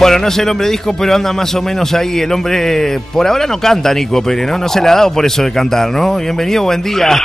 Bueno, no sé el hombre disco, pero anda más o menos ahí. El hombre, por ahora no canta Nico Pérez, ¿no? No se le ha dado por eso de cantar, ¿no? Bienvenido, buen día.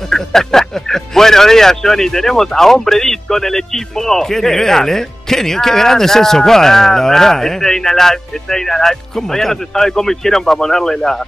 Buenos días, Johnny. Tenemos a Hombre Disco en el equipo. Qué, nivel, ¿eh? Qué, nivel, qué grande es eso, cuadro, la verdad, ¿eh? Este Inalal, este Inalal. Todavía no se sabe cómo hicieron para ponerle la,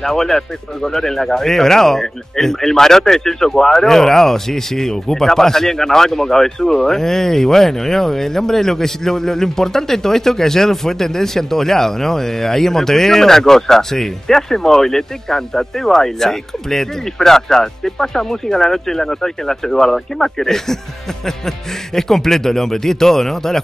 la bola de peso de color en la cabeza. Eh, bravo. El, el, marote de Celso Cuadro. Eh, bravo, sí, sí, ocupa Está para espacio. salir en carnaval como cabezudo, ¿eh? Eh, y bueno, yo, el hombre, lo, que lo, lo, lo importante de todo esto que ayer fue tendencia en todos lados, ¿no? Eh, ahí en Montevideo. una cosa. Sí. Te hace móvil, te canta, te baila. Sí, completo. Te disfraza, te pasa música en la noche de la nostalgia en las Eduardas. ¿Qué más querés? es completo el hombre, tiene todo, ¿no? Todas las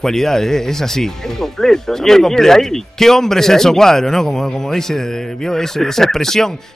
cualidades, eh, es así. es completo. Y, es- y es de completo. ahí. Qué hombre es Es Celso ahí. Cuadro, ¿no? Como, como dice, vio ese- esa expresión,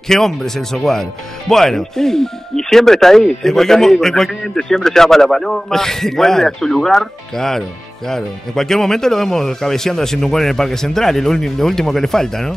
qué hombre es Celso Cuadro. Bueno, Sí, y siempre está ahí, siempre cualquier está ahí mo- con en la cual- gente, siempre se va para la paloma, Claro. vuelve a su lugar. claro, claro. En cualquier momento lo vemos cabeceando haciendo un gol en el Parque Central, es lo, último que le falta, ¿no?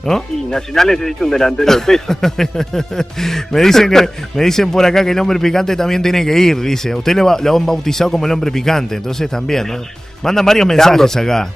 ¿No? Y Nacional necesita un delantero de peso. me dicen que me dicen por acá que el hombre picante también tiene que ir, dice. Usted lo, lo han bautizado como el hombre picante, entonces también, ¿no? Mandan varios mensajes acá.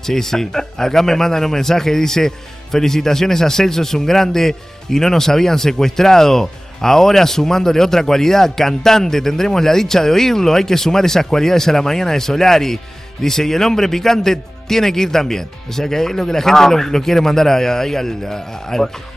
Sí, sí. Acá me mandan un mensaje, dice, felicitaciones a Celso, es un grande y no nos habían secuestrado. Ahora sumándole otra cualidad, cantante, tendremos la dicha de oírlo, hay que sumar esas cualidades a la mañana de Solari. Dice, y el hombre picante tiene que ir también. O sea que es lo que la gente Ah. lo, lo quiere mandar ahí al,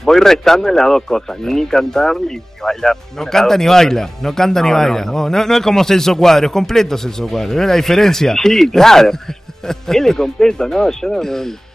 Voy restando en las dos cosas, ni cantar ni, bailar. No canta ni baila, no canta ni baila. no, No, no, es como Celso Cuadro, es completo Celso Cuadro. ¿Ves la diferencia? Sí, claro. Él es completo, ¿no? Yo no-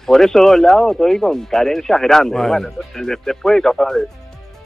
por esos dos lados estoy con carencias grandes. Bueno. Bueno, entonces de- después capaz de,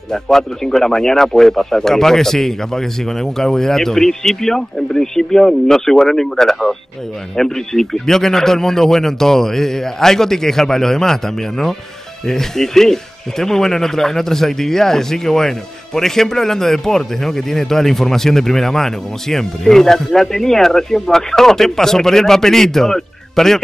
las 4 o 5 de la mañana puede pasar cualquier Capaz que sí, capaz que sí, con algún carbohidrato. En principio, en principio no soy bueno en ninguna de las dos. Ay, bueno. En principio. Vio que no todo el mundo es bueno en todo. Eh, eh, algo tiene que dejar para los demás también, ¿no? Eh, Y sí, usted es muy bueno en, otra- en otras actividades, así que bueno. Por ejemplo, hablando de deportes, ¿no? Que tiene toda la información de primera mano, como siempre. ¿no? sí, la, la tenía recién acá. Usted pasó, perdió el papelito. Perdió,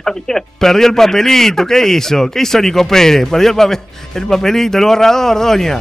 perdió el papelito. ¿Qué hizo? ¿Qué hizo Nico Pérez? Perdió el, papel, el papelito, el borrador, doña.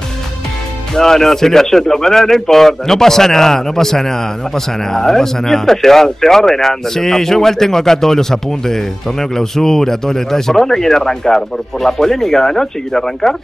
No, no, Se se, le- cayó todo, pero no importa. No pasa importa. nada, no pasa nada, no pasa nada, no pasa nada. Se va, se va ordenando. Sí, yo igual tengo acá todos los apuntes, torneo clausura, todos los ¿Por, detalles. por dónde quiere arrancar? ¿Por, por la polémica de anoche quiere arrancar?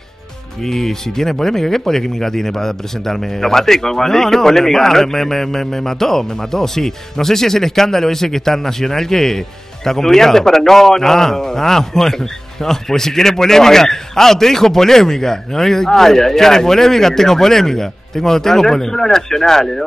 Y si tiene polémica, ¿qué polémica tiene para presentarme? Lo maté, cuando le dije no, polémica me, me, me- me mató, me mató, sí. No sé si es el escándalo ese que está en Nacional que está complicado. Estudiantes para... No, no, ah, no. ah, bueno. No, pues si quiere polémica. No, ah, usted dijo polémica. ¿no? ay, ¿Quiere ay, polémica? no tengo no, polémica. Tengo, No, tengo no polémica. solo nacionales, ¿no?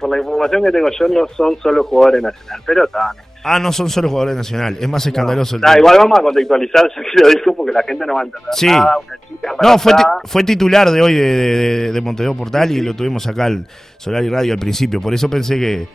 Por la información que tengo yo, no son solo jugadores nacionales, pero no. Ah, no son solo jugadores nacionales. Es más escandaloso el Está, tema. igual vamos a contextualizar, que lo dijo, porque la gente no va a entender Sí. nada. Una chica No, fue, ti- fue titular de hoy de, de, de- de Montevideo Portal y lo tuvimos acá al Solar y Radio al principio. Por eso pensé que.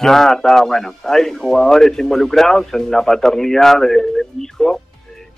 Ah, está bueno. Hay jugadores involucrados en la paternidad de, de un hijo. Eh,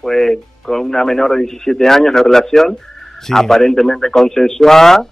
fue con una menor de 17 años la relación, sí. aparentemente consensuada.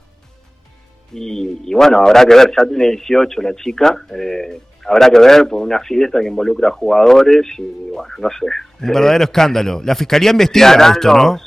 Y, y bueno, habrá que ver, ya tiene 18 la chica. eh, habrá que ver por una fiesta que involucra a jugadores y bueno, no sé. Un Eh, verdadero escándalo. La fiscalía investiga esto, ¿no?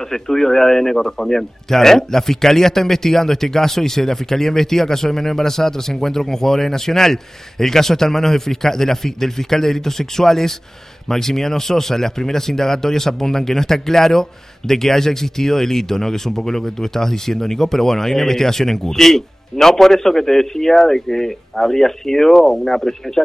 Los, estudios de ADN correspondientes. Claro, ¿Eh? la fiscalía está investigando este caso y se, la fiscalía investiga caso de menor embarazada tras encuentro con jugadores de Nacional. El caso está en manos del fiscal, de la del fiscal de delitos sexuales, Maximiliano Sosa. Las primeras indagatorias apuntan que no está claro de que haya existido delito, ¿no? Que es un poco lo que tú estabas diciendo, Nico, pero bueno, hay una Eh, investigación en curso. Sí, no por eso que te decía de que habría sido una presencia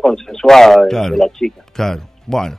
consensuada de, Claro. de la chica. Claro, bueno.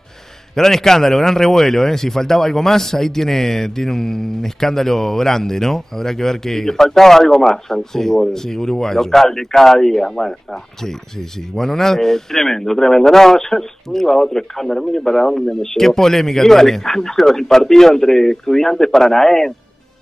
Gran escándalo, gran revuelo, ¿eh? Si faltaba algo más, ahí tiene, tiene un escándalo grande, ¿no? Habrá que ver que... le faltaba algo más al Sí, fútbol sí, uruguayo. local de cada día. Bueno, está. Sí, sí, sí. Bueno, nada... Eh, tremendo, tremendo. No, yo iba a otro escándalo. Mire para dónde me ¿Qué llevó. polémica Iba tiene? escándalo del partido entre estudiantes paranaenses.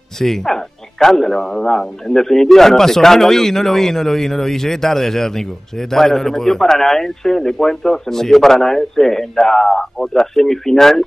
Sí. Ah, escándalo, no, en definitiva. ¿Qué no pasó? No lo vi, no lo vi, no lo vi, no lo vi. Llegué tarde ayer, Nico. Llegué tarde, Bueno, no se lo metió. Paranaense, le cuento, se Sí. metió Paranaense en la otra semifinal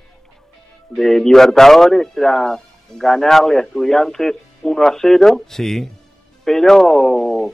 de Libertadores tras ganarle a Estudiantes 1 a 0, Sí, pero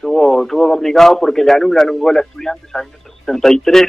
tuvo, tuvo complicado porque le anulan un gol a Estudiantes al minuto 73.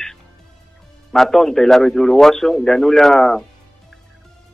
Matonte, el árbitro uruguayo, le anula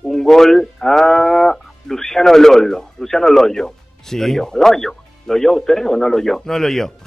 un gol a Luciano Lolo, Luciano Loyo. sí. Loyo, Loyo. ¿Lo oyó usted o no lo oyó? No lo yo.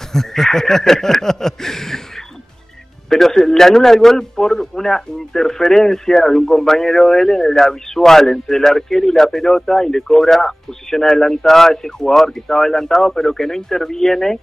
pero se le anula el gol por una interferencia de un compañero de él en la visual entre el arquero y la pelota y le cobra posición adelantada a ese jugador que estaba adelantado pero que no interviene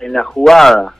en la jugada,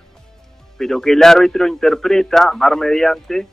pero que el árbitro interpreta, mar mediante,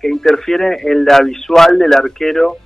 que interfiere en la visual del arquero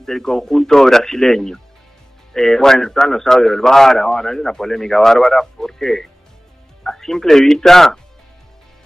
del conjunto brasileño. Eh, bueno, están los audios del VAR, ahora hay una polémica bárbara porque a simple vista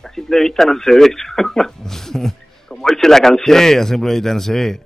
a simple vista no se ve. Como dice la canción. Sí, a simple vista no se ve.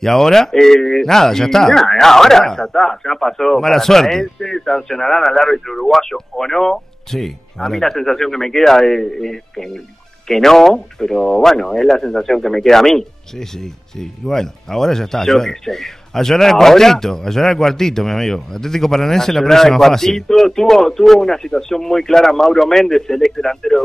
Y ahora, eh, nada, ya está. ahora ya está, ya pasó. Mala suerte. Sancionarán al árbitro uruguayo o no. Sí. A mí la sensación que me queda es, que, que, no, pero bueno, es la sensación que me queda a mí. Sí, sí, sí. Y bueno, ahora ya está. Yo sé. A llorar el cuartito, a llorar el cuartito, mi amigo. Atlético Paranense la próxima fase. Tuvo, tuvo una situación muy clara Mauro Méndez, el ex delantero de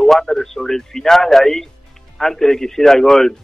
Wanderers, sobre el final, ahí, antes de que hiciera el gol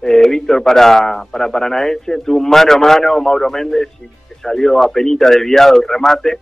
eh, Víctor para, para Paranaense. Tuvo un mano a mano Mauro Méndez y salió a penita desviado el remate.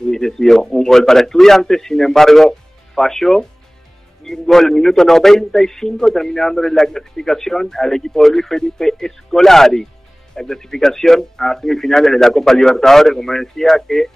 Hubiese sido un gol para estudiantes, sin embargo, falló. Y un gol minuto 95 terminándole la clasificación al equipo de Luis Felipe Escolari la clasificación a semifinales de la Copa Libertadores, como decía, que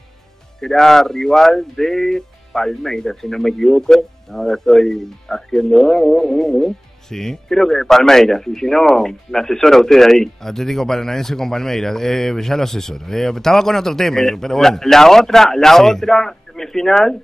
será rival de Palmeiras, si no me equivoco. Ahora estoy haciendo... Uh, uh, uh, sí. Creo que de Palmeiras, y si no, me asesora usted ahí. Atlético Paranaense con Palmeiras, eh, ya lo asesoro. Eh, estaba con otro tema, eh, pero bueno. La, otra, la otra semifinal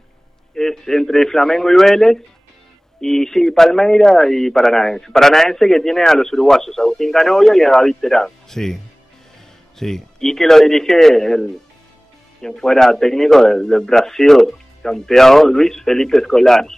es entre Flamengo y Vélez, y sí, Palmeira y Paranaense. Paranaense que tiene a los uruguayos, Agustín Canovia y a David Terán. Sí, sí. Y que lo dirige el, quien fuera técnico del, Brasil, campeado Luis Felipe Scolari.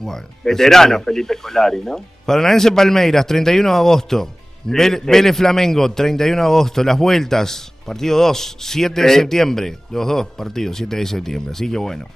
Bueno, Veterano Felipe Scolari, ¿no? Paranaense Palmeiras, 31 de agosto. Vélez Flamengo, 31 de agosto. Las vueltas, partido 2, 7 de septiembre. Los dos partidos, 7 de septiembre. Así que bueno,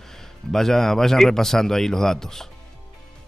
vaya, vayan repasando ahí los datos.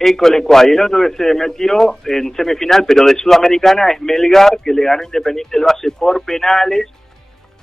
École Y el otro que se metió en semifinal, pero de Sudamericana, es Melgar, que le ganó Independiente del Valle por penales,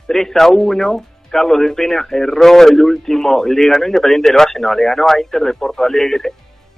3 a 1. Carlos de Pena erró el último, le ganó Independiente del Valle, no, le ganó a Inter de Porto Alegre.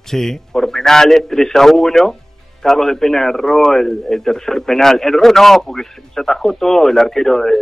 Sí. Por penales, 3 a 1. Carlos de Pena erró el, tercer penal. Erró no, porque se, atajó todo el arquero de,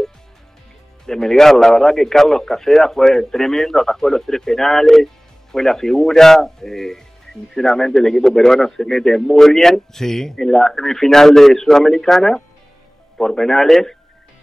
de Melgar. La verdad que Carlos Caseda fue tremendo, atajó los tres penales, fue la figura. Eh, sinceramente el equipo peruano se mete muy bien en la semifinal de Sudamericana por penales.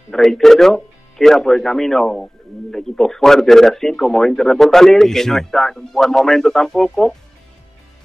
Reitero, queda por el camino un equipo fuerte de Brasil como Inter de Porto que no está en un buen momento tampoco,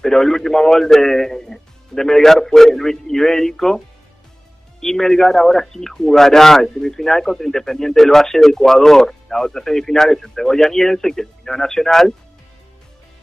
pero el último gol de, de Melgar fue Luis Ibérico y Melgar ahora sí jugará el semifinal contra Independiente del Valle de Ecuador. La otra semifinal es entre Goyaniense, que eliminó Nacional,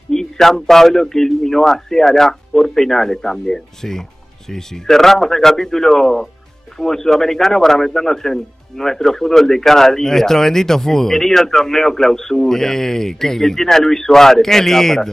y San Pablo que eliminó a Ceará por penales también. Sí, sí, sí. Cerramos el capítulo de fútbol sudamericano para meternos en nuestro fútbol de cada día. Nuestro bendito fútbol. El querido torneo clausura. que tiene a Luis Suárez. Qué lindo.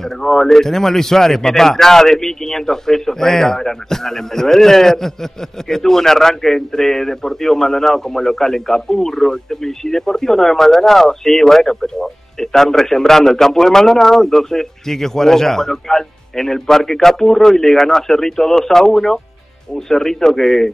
Tenemos a Luis Suárez, que papá. entrada de 1.500 pesos para ir a ver a Nacional en Belvedere. que tuvo un arranque entre Deportivo Maldonado como local en Capurro. Y Deportivo no es Maldonado, sí, bueno, pero están resembrando el campo de Maldonado, entonces sí, que jugar allá. local en el Parque Capurro y le ganó a Cerrito 2 a 1, un Cerrito que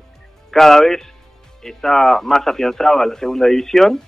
cada vez está más afianzado a la segunda división,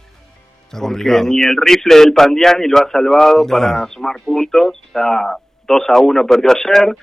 porque ni el rifle del Pandiani lo ha salvado para sumar puntos, está 2 a 1 perdió ayer,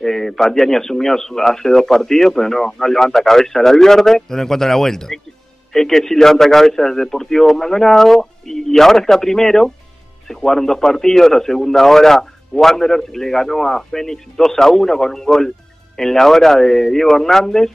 eh, Pandiani asumió hace dos partidos, pero no, no levanta cabeza al Albierde. No le encuentra la vuelta. El que, sí levanta cabeza es Deportivo Maldonado, y, y ahora está primero, se jugaron dos partidos, a segunda hora Wanderers le ganó a Fénix 2 a 1 con un gol en la hora de Diego Hernández.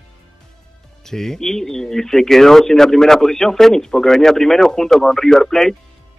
Y, se quedó sin la primera posición Fénix porque venía primero junto con River Plate,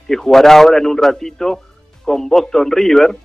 que jugará ahora en un ratito con Boston River.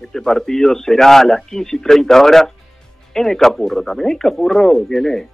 Este partido será a las 15 y 30 horas en el Capurro también. El Capurro tiene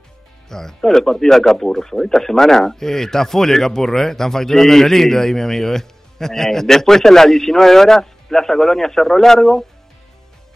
todos los partidos de Capurro. Esta semana. está full el Capurro, ¿eh? Están facturando lo lindo ahí, mi amigo. ¿eh? Eh, después a las 19 horas, Plaza Colonia Cerro Largo.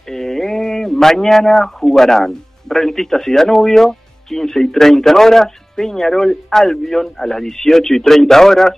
Eh, mañana jugarán Rentistas y Danubio, 15 y 30 horas. Peñarol Albion a las 18 y 30 horas.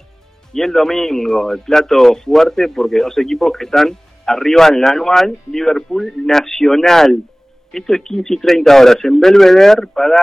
Y el domingo, el plato fuerte, porque dos equipos que están arriba en la anual, Liverpool Nacional. Esto es 15 y 30 horas en Belvedere para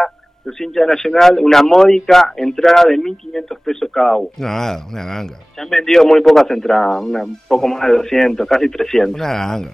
los hinchas de Nacional, una módica entrada de 1.500 pesos cada uno. Nada, una ganga. Se han vendido muy pocas entradas, una, un poco más de 200, casi 300. Una ganga.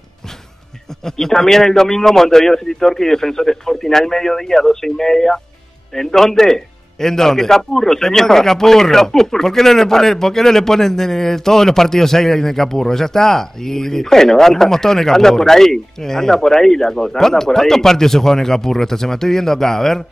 Y también el domingo Montevideo City Torque y Defensor Sporting al mediodía, 12 y media. ¿En dónde? ¿En dónde? Parque Capurro, señor. Parque Capurro. Capurro. ¿Por qué no le ponen, por qué no le ponen eh, todos los partidos ahí en el Capurro? Ya está. Y, Bueno, anda, todos en el anda Capurro. por ahí, Eh. anda por ahí la cosa, anda ¿Cuánto- por ahí. ¿Cuántos partidos se juegan en el Capurro esta semana? Estoy viendo acá, a ver.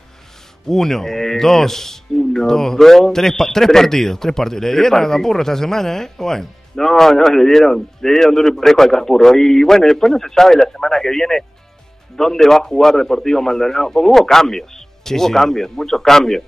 Uno, Eh, dos, uno, dos, dos, tres, pa- tres tres. partidos. Tres partidos. Le Tres dieron a partidos. Capurro esta semana, ¿eh? Bueno. No, no, le dieron, le dieron duro y parejo al Capurro. Y bueno, después no se sabe la semana que viene dónde va a jugar Deportivo Maldonado, porque hubo cambios, Sí, hubo sí. cambios, muchos cambios.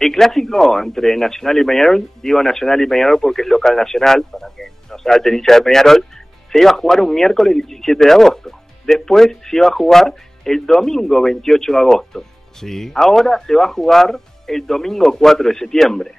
El clásico entre Nacional y Peñarol, digo Nacional y Peñarol porque es local nacional, para que no salte el hincha de Peñarol, se iba a jugar un miércoles 17 de agosto. Después se iba a jugar el domingo 28 de agosto. Sí. Ahora se va a jugar el domingo 4 de septiembre.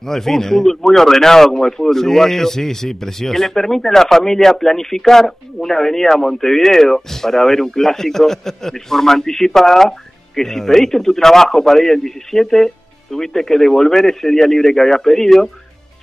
No Un define. ¿eh? fútbol muy ordenado como el fútbol uruguayo Sí, sí, precioso. que le permite a la familia planificar una avenida a Montevideo para ver un clásico de forma anticipada, que si pediste tu trabajo para ir el 17, tuviste que devolver ese día libre que habías pedido,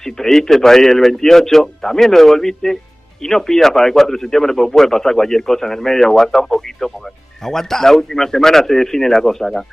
si pediste para ir el 28, también lo devolviste, y no pidas para el 4 de septiembre porque puede pasar cualquier cosa en el medio, aguanta un poquito, porque Aguantá. la última semana se define la cosa acá.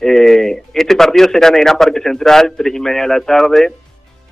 Eh, este partido será en el Gran Parque Central, tres y media de la tarde.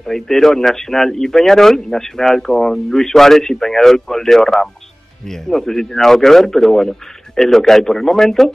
Reitero, Nacional y Peñarol. Nacional con Luis Suárez y Peñarol con Leo Ramos. Bien. No sé si tiene algo que ver, pero bueno, es lo que hay por el momento.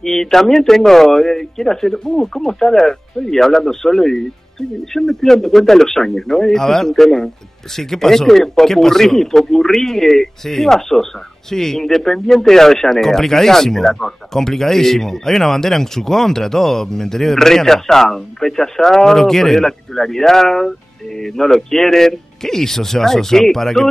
Y también tengo, eh, quiero hacer, uh, ¿cómo está la...? Estoy hablando solo y estoy- yo me estoy dando cuenta de los años, ¿no? Este ver. es un tema. Sí, ¿qué pasó? Este ¿Qué popurrí, pasó? popurrí, eh, Sí. Sosa, Sí, Independiente de Avellaneda. complicadísimo. La cosa. Complicadísimo. Sí, sí. Hay una bandera en su contra, todo. Me enteré de mañana. Rechazado, rechazado, No lo quieren. perdió la titularidad, eh, no lo quieren. ¿Qué hizo Seba ¿Sabes Sosa qué? para que Todo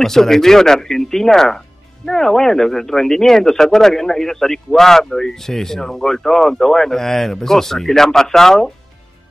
esto pasara que esto? veo en Argentina, no, bueno, el rendimiento, ¿se acuerda que no quiso salir jugando y Sí, hicieron sí. un gol tonto? Bueno, Bueno, cosas sí. que le han pasado,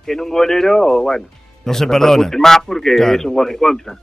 que en un golero, bueno, No eh, se perdona. más porque Claro. es un gol en contra.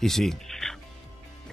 Y sí.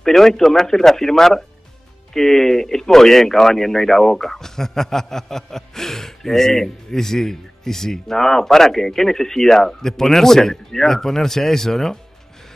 Pero esto me hace reafirmar que estuvo bien Cavani en no ir a Boca. y Sí. Y sí. Y sí. No, ¿para qué? ¿Qué necesidad? De exponerse, Ninguna necesidad. de exponerse a eso, ¿no?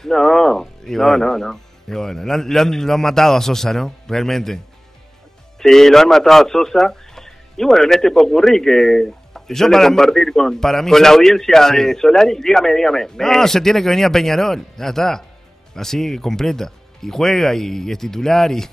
No, Y no, bueno. no, no. Y bueno, lo han, lo han- lo han matado a Sosa, ¿no? Realmente. Sí, lo han matado a Sosa. Y bueno, en este popurrí que Yo para mí- compartir con, para mí con la audiencia sí. de Solari, dígame, dígame. No, me- se tiene que venir a Peñarol. Ya está. Así, completa. Y juega y, es titular y...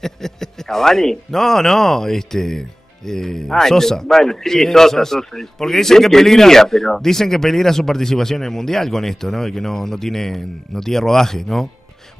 Cavani. No, no, este... eh, Ah, Sosa. Bueno, sí, Sosa, Sosa. Porque dicen que peligra, quería, pero- dicen que peligra su participación en el mundial con esto, ¿no? Y que no, no tiene, no tiene rodaje, ¿no?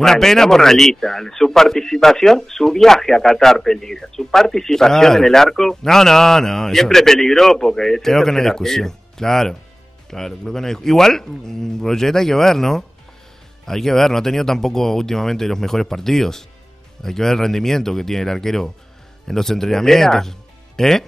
Una Bueno, pena porque realistas. Su participación, su viaje a Qatar peligra. Su participación Claro. en el arco no, no, no. eso- siempre peligró porque creo que no hay discusión. arquero. Claro, claro, creo que no hay discu- Igual mm, Roget hay que ver, ¿no? Hay que ver, no ha tenido tampoco últimamente los mejores partidos. Hay que ver el rendimiento que tiene el arquero en los entrenamientos. ¿Eh?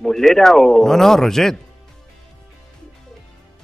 ¿Muslera o...? No, no, Roget.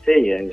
Sí, es-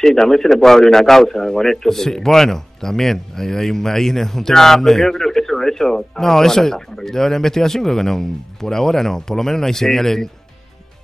sí, también se le puede abrir una causa con esto. Sí, porque- bueno, también. Hay, hay un- ahí es un tema. No, pero yo creo que eso... eso No, eso de la investigación creo que no, por ahora no, por lo menos no hay Sí, señales, sí.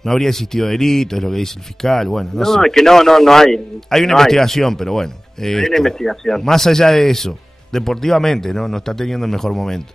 no habría existido delito, es lo que dice el fiscal, bueno, no, No, sé. es que no, no, no hay. Hay una no investigación, pero bueno, eh, Hay una investigación. más allá de eso, deportivamente, no, no está teniendo el mejor momento.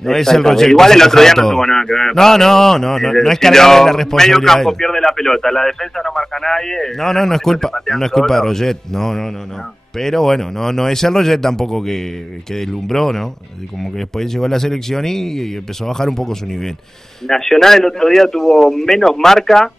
No es el. Roger Igual el otro día no tuvo nada que ver. No, no, no, no, no es cargarle la responsabilidad. Medio campo pierde la pelota, la defensa no marca a nadie. No, no, no es culpa, no es culpa de. Roget, no, no, no, no. No. Pero bueno, no, no es el Roget tampoco que, que deslumbró, ¿no? Como que después llegó a la selección y, y empezó a bajar un poco su nivel. Nacional el otro día tuvo menos marca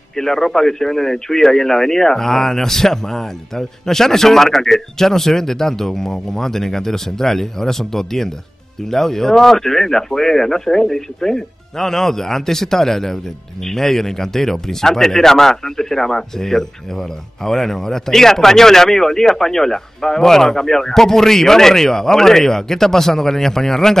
que la ropa que se vende en el Chuy ahí en la avenida. Ah, no seas mal. No, ya no, se vende, ya no se vende tanto como, como antes en el cantero central, ¿eh? Ahora son todo tiendas, de un lado y de otro. No, se vende afuera, no se vende, dice usted. No, no, antes estaba la- la- en el medio, en el cantero principal. Antes ¿eh? era más, antes era más, Sí, es cierto. es verdad. Ahora no, ahora está. Liga poco- Española, amigo, Liga Española. Va- vamos a cambiar. Popurrí, Y vamos olé, arriba, vamos olé. arriba. ¿Qué está pasando con la Liga Española? ¿Arranca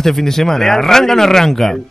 este fin de semana? Real ¿Arranca o no arranca? El,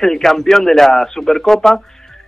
el campeón de la Supercopa,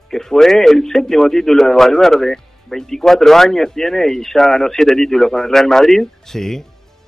que fue el séptimo título de Valverde. 24 años tiene y ya ganó 7 títulos con el Real Madrid. Sí,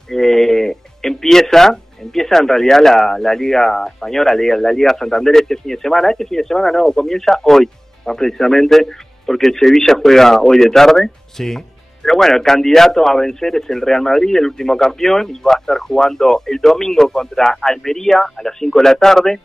Eh, empieza empieza en realidad la, Liga Española, la Liga, la Liga Santander este fin de semana. Este fin de semana no, comienza hoy, más precisamente, porque el Sevilla juega hoy de tarde. Sí. Pero bueno, el candidato a vencer es el Real Madrid, el último campeón, y va a estar jugando el domingo contra Almería a las 5 de la tarde.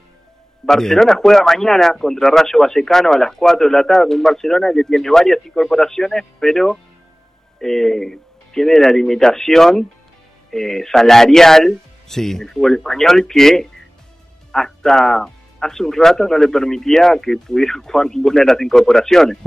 Barcelona juega mañana contra Rayo Vallecano a las 4 de la tarde, un Barcelona que tiene varias incorporaciones, pero eh, tiene la limitación eh, salarial del fútbol español que hasta hace un rato no le permitía que pudiera jugar ninguna de las incorporaciones.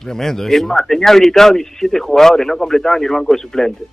tremendo Es más, tenía habilitado 17 jugadores, no completaban ni el banco de suplentes.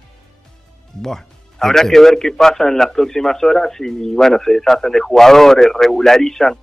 Habrá que ver qué pasa en las próximas horas y bueno, se deshacen de jugadores, regularizan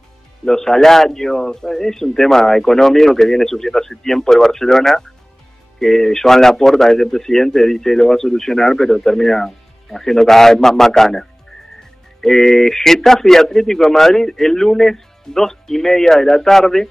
los salarios. Es un tema económico que viene sufriendo hace tiempo el Barcelona, que Joan Laporta, el presidente, dice que lo va a solucionar, pero termina haciendo cada vez más macana. Eh, Getafe y Atlético de Madrid el lunes, dos y media de la tarde.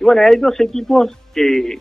Y bueno, hay dos equipos que,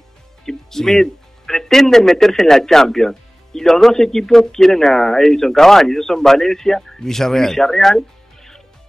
pretenden meterse en la Champions. Y los dos equipos quieren a Edison Cavani, esos son Valencia y Villarreal,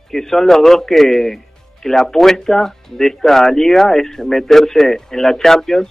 que son los dos que, que la apuesta de esta liga es meterse en la Champions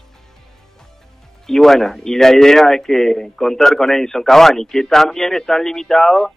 y bueno, y la idea es que contar con Edison Cavani, que también están limitados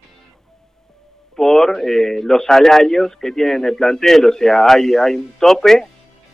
por eh, los salarios que tienen el plantel, o sea, hay, hay un tope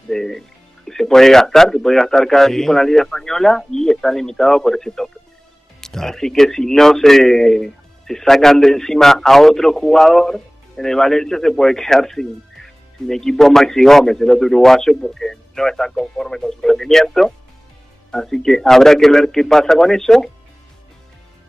de, que se puede gastar, que puede gastar cada equipo en la Liga Española y está limitado por ese tope. Así que si no se, se sacan de encima a otro jugador, en el Valencia se puede quedar sin, sin equipo Maxi Gómez, el otro uruguayo, porque no están conformes con su rendimiento. Así que habrá que ver qué pasa con eso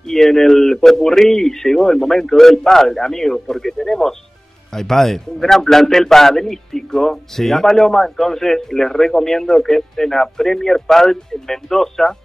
y en el Popurrí llegó el momento del padre, amigos, porque tenemos un gran plantel padelístico en La Paloma, entonces les recomiendo que estén a Premier Padel en Mendoza,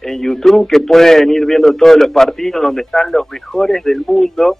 en YouTube, que pueden ir viendo todos los partidos donde están los mejores del mundo.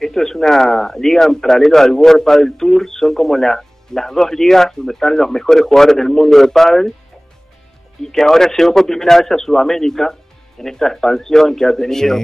Esto es una liga en paralelo al World Padel Tour, son como las dos ligas donde están los mejores jugadores del mundo de padel y que ahora llegó por primera vez a Sudamérica en esta expansión que ha tenido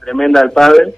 tremenda el pádel,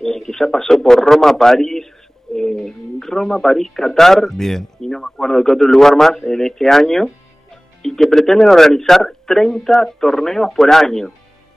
eh, que ya pasó por Roma, París, eh, Roma, París, Qatar, y no me acuerdo de qué otro lugar más en este año, y que pretenden organizar 30 torneos por año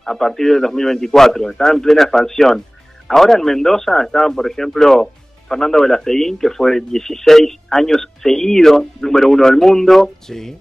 a partir del 2024. Están en plena expansión. Ahora en Mendoza estaban, por ejemplo, Fernando Velasteguín, que fue 16 años seguido número uno del mundo.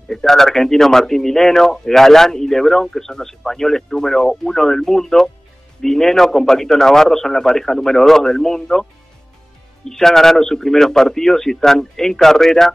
Está el argentino Martín Dineno, Galán y Lebrón, que son los españoles número uno del mundo. Dineno con Paquito Navarro son la pareja número dos del mundo. Y ya ganaron sus primeros partidos y están en carrera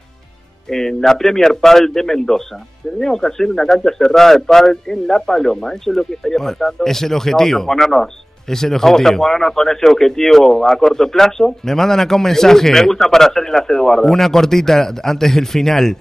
en la Premier Padel de Mendoza. Tendríamos que hacer una cancha cerrada de padel en La Paloma. Eso es lo que estaría pasando. Es el objetivo. Es el objetivo. Vamos a ponernos con ese objetivo a corto plazo. Me mandan acá un mensaje. Me gusta, para hacer enlace Eduardo. Una cortita antes del final.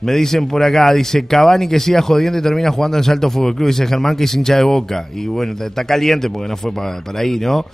Me dicen por acá, dice Cavani que siga jodiendo y termina jugando en Salto Fútbol Club. Dice Germán que es hincha de boca. Y bueno, está caliente porque no fue para, ahí, ¿no?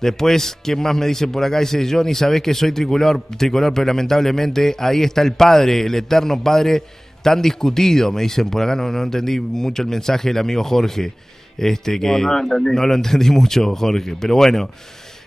Después, ¿quién más me dice por acá? Dice Johnny, sabés que soy tricolor, tricolor, pero lamentablemente ahí está el padre, el eterno padre tan discutido. Me dicen por acá, no, no entendí mucho el mensaje del amigo Jorge este que no, lo entendí mucho, Jorge. Pero bueno,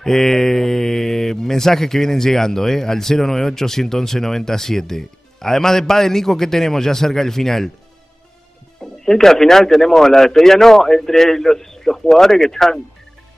eh, mensajes que vienen llegando eh, al 098-111-97. Además de Padre Nico, ¿qué tenemos ya cerca del final? Cerca del final tenemos la despedida, no, entre los, jugadores que están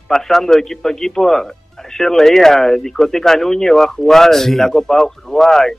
pasando de equipo a equipo. Ayer leía Discoteca Núñez va a jugar en la Copa Uruguay.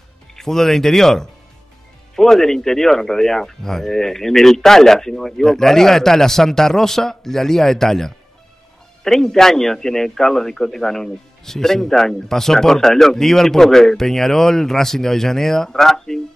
Fútbol de interior. Fútbol del interior, en realidad. Ah. Eh, en el Tala, si no me equivoco. La, Liga de Tala, Santa Rosa, la Liga de Tala. 30 años tiene Carlos Discoteca Núñez. 30 años. Pasó por Liverpool, Peñarol, Racing de Avellaneda. Racing.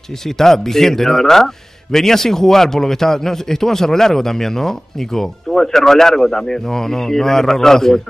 Sí, sí, está vigente, sí, ¿no? verdad. Venía sin jugar por lo que estaba. estuvo en Cerro Largo también, ¿no, Nico? Estuvo en Cerro Largo también. No, no, no, agarró rodaje.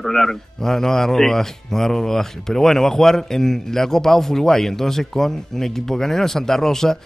No, no, agarró rodaje. No agarró rodaje. Pero bueno, va a jugar en la Copa AUF Uruguay, entonces con un equipo canero de Santa Rosa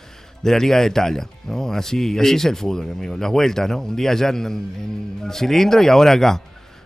de la Liga de Tala. ¿no? Así, así es el fútbol, amigo. Las vueltas, ¿no? Un día allá en, el cilindro y ahora acá.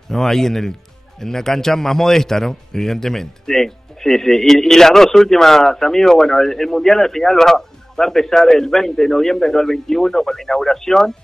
¿no? Ahí en, el, en una cancha más modesta, ¿no? Evidentemente. Sí, sí, sí. Y, las dos últimas, amigos, bueno, el Mundial al final va va a empezar el 20 de noviembre, no el 21, con la inauguración.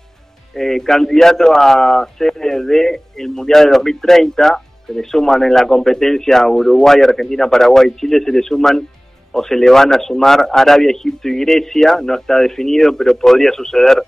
Eh, candidato a sede del Mundial de 2030, se le suman en la competencia Uruguay, Argentina, Paraguay, Chile, se le suman o se le van a sumar Arabia, Egipto y Grecia, no está definido, pero podría suceder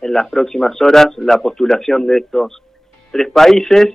en las próximas horas la postulación de estos tres países.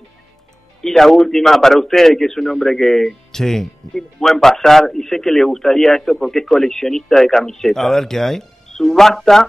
Y la última para usted, que es un hombre que sí. tiene un buen pasar y sé que le gustaría esto porque es coleccionista de camisetas. A ver qué hay. Subasta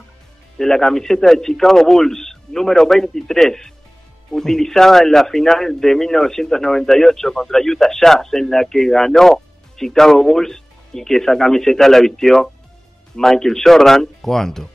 de la camiseta de Chicago Bulls, número 23, utilizada en la final de 1998 contra Utah Jazz, en la que ganó Chicago Bulls y que esa camiseta la vistió Michael Jordan. ¿Cuánto?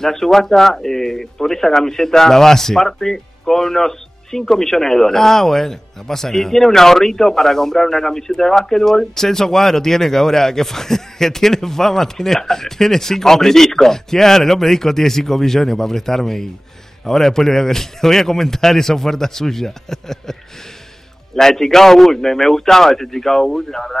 La subasta eh, por esa camiseta La base. parte con unos 5 millones de dólares. Ah, bueno, no pasa nada. tiene un ahorrito para comprar una camiseta de básquetbol, Celso Cuadro tiene que ahora, que, que tiene fama, tiene, tiene cinco hombre millones. disco. Claro, el hombre disco tiene 5 millones para prestarme y ahora después le voy, a, le voy a comentar esa oferta suya. La de Chicago Bulls, me, me gustaba ese Chicago Bulls, la verdad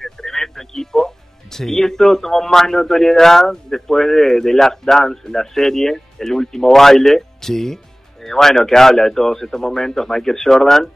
que tremendo equipo. Y Sí. esto tomó más notoriedad después de, de Last Dance, la serie, el último baile, Sí. Eh, bueno, que habla de todos estos momentos, Michael Jordan,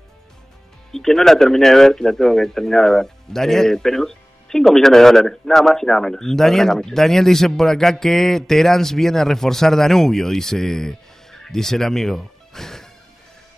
y que no la terminé de ver, que la tengo que terminar de ver. Daniel. Eh, pero 5 millones de dólares, nada más y nada menos. Daniel. Daniel dice por acá que Terans viene a reforzar Danubio, dice, dice el amigo.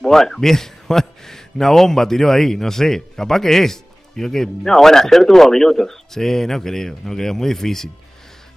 Bueno, Bien, una bomba tiró ahí, no sé, capaz que es. Yo que, no, bueno, ayer tuvo minutos. Sí, no creo, no creo, es muy difícil.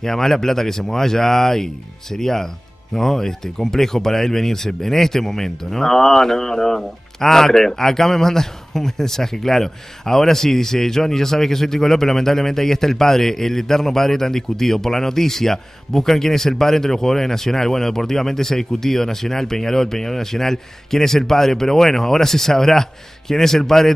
Y además la plata que se mueva allá y sería, ¿no? Este, complejo para él venirse en este momento, ¿no? No, no, no, no. Ah, no creo. acá me mandan un mensaje, claro. Ahora sí, dice Johnny, ya sabes que soy tricolor, pero lamentablemente ahí está el padre, el eterno padre tan discutido. Por la noticia, buscan quién es el padre entre los jugadores de Nacional. Bueno, deportivamente se ha discutido Nacional, Peñarol, Peñarol Nacional, quién es el padre, pero bueno, ahora se sabrá quién es el padre de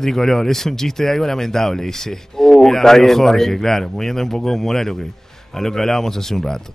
tricolor. Es un chiste de algo lamentable, dice. Uh, está está Jorge, bien. claro, poniendo un poco de humor a lo que, a lo que hablábamos hace un rato.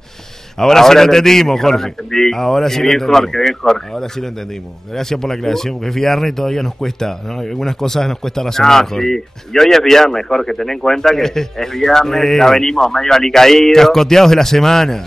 Ahora, Ahora sí lo lo entendimos, entendí, ahora Jorge. entendí. Ahora sí Bien, lo entendimos. Jorge, bien, Jorge. Ahora sí lo entendimos. Gracias por la aclaración, porque es viernes y todavía nos cuesta, ¿no? Algunas cosas nos cuesta razonar. No, Jorge. sí. Y hoy es viernes, Jorge, ten en cuenta que es viernes, ya venimos medio alicaídos. Cascoteados de la semana,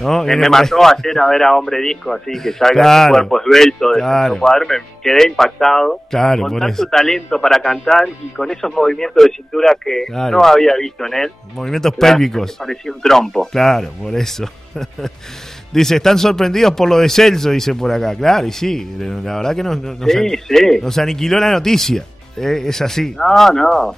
¿no? Me mató ayer a ver a Hombre Disco, así que salga Claro. ese cuerpo esbelto de Claro. Cuadro, me quedé impactado. Claro, con tanto eso. talento para cantar y con esos movimientos de cintura que no había visto en él. Movimientos pélvicos. Parecía un trompo. Claro, por eso. dice, están sorprendidos por lo de Celso, dice por acá. Claro, y sí, la verdad que nos, nos, Sí, sí. nos aniquiló la noticia. Eh, es así. No, no.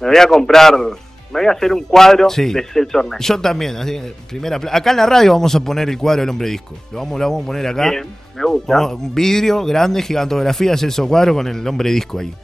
Me voy a comprar, me voy a hacer un cuadro Sí. de Celso Ernesto. Yo también, así, primera acá en la radio vamos a poner el cuadro del hombre disco. Lo vamos, lo vamos a poner acá. Bien, me gusta. Vamos- un vidrio grande, gigantografía, Celso Cuadro con el hombre disco ahí.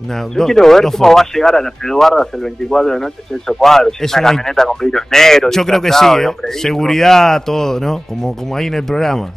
Una- Yo do- quiero ver cómo va a llegar a las Eduardas el 24 de noche Celso Cuadro. Es una una- camioneta con vidrios negros. Yo creo que sí, eh. seguridad, todo, ¿no? Como, como ahí en el programa.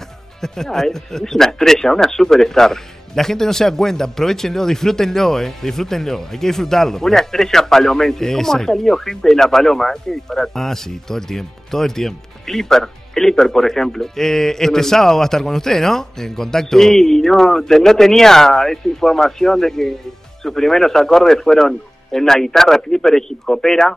Ah, es, es una estrella, una superstar. La gente no se da cuenta, aprovechenlo, disfrútenlo, ¿eh? Disfrútenlo, hay que disfrutarlo. Una estrella palomense. ¿Cómo ha Exacto. salido gente de la paloma? Qué disparate. Ah, sí, todo el tiempo, todo el tiempo. Clipper, Clipper, por ejemplo. Eh, este Bueno. sábado va a estar con usted, ¿no? En contacto. Sí, no, te- no tenía esa información de que sus primeros acordes fueron en una guitarra Clipper y hip hopera,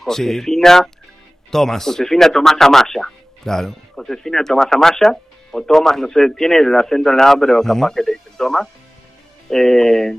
Josefina, Tomás. Josefina Tomás Amaya. Claro. Josefina Tomás Amaya, o Tomás, no sé, tiene el acento en la A, pero capaz que le dicen Tomás. Eh,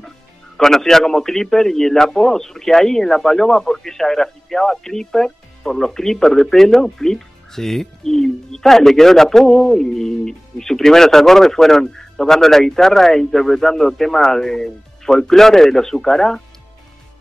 conocida como Clipper, y el apodo surge ahí en La Paloma porque ella grafiteaba Clipper por los clippers de pelo, clip, Sí. y, y tal, le quedó el apodo y, y sus primeros acordes fueron tocando la guitarra e interpretando temas de folclore de los Zucará.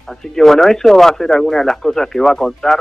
Así que bueno, eso va a ser alguna de las cosas que va a contar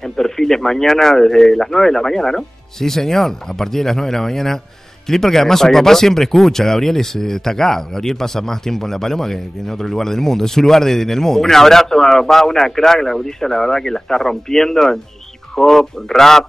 en perfiles mañana desde las 9 de la mañana, ¿no? Sí, señor, a partir de las 9 de la mañana. Clipper que además su papá siempre escucha, Gabriel es, eh, está acá, Gabriel pasa más tiempo en La Paloma que, que en otro lugar del mundo, es su lugar de- en el mundo. Un abrazo a va una crack, la Brisa, la verdad que la está rompiendo en hip hop, en rap,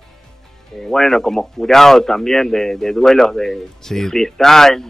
eh, bueno, como jurado también de, de duelos de, Sí. de freestyle.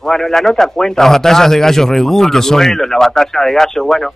Bueno, la nota cuenta. Las batallas bastante, de gallos Red Bull, que son- duelos, la batalla de gallos, bueno,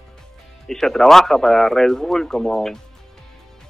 ella trabaja para Red Bull como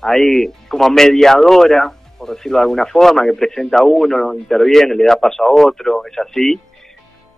ahí, como mediadora, por decirlo de alguna forma, que presenta a uno, interviene, le da paso a otro, es así.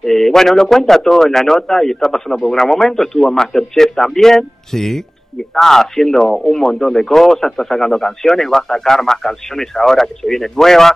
Eh, bueno, lo cuenta todo en la nota y está pasando por un gran momento. Estuvo en Masterchef también Sí, y está haciendo un montón de cosas, está sacando canciones, va a sacar más canciones ahora que se vienen nuevas.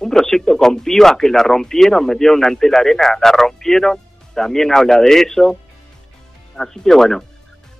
Un proyecto con pibas que la rompieron, metieron una antela arena, la rompieron, también habla de eso. Así que bueno,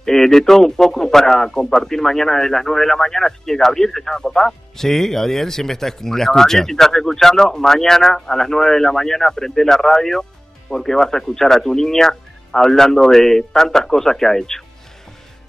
eh, de todo un poco para compartir mañana de las 9 de la mañana. Así que Gabriel, ¿se llama papá? Sí, Gabriel siempre está la escucha. Gabriel, si estás escuchando, mañana a las 9 de la mañana prende la radio porque vas a escuchar a tu niña hablando de tantas cosas que ha hecho.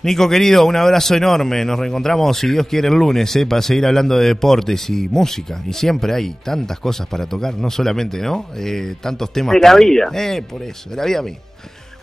Nico querido, un abrazo enorme. Nos reencontramos, si Dios quiere, el lunes, ¿eh? para seguir hablando de deportes y música. Y siempre hay tantas cosas para tocar, no solamente, ¿no? Eh, tantos temas. De la vida. Eh, por eso, de la vida a mí.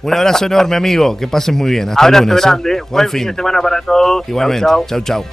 Un abrazo enorme, amigo. Que pases muy bien. Hasta el lunes. ¿eh? grande. Buen, fin. de semana para todos. Igualmente. Chau, chau.